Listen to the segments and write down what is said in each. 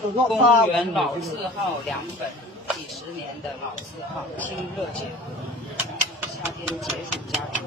公园老字号凉粉，几十年的老字号，清热解毒，夏天解暑佳品，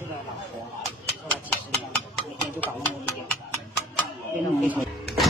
这个老婆做了几十年，每天就搞那么一点，变得非常。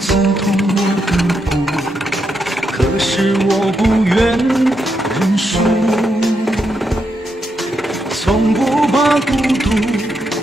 刺痛我的骨，可是我不愿认输。从不怕孤独，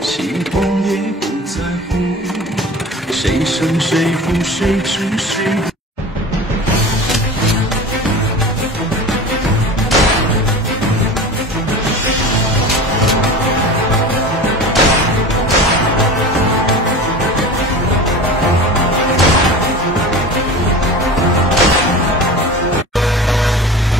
心痛也不在乎。谁胜谁负，谁知谁？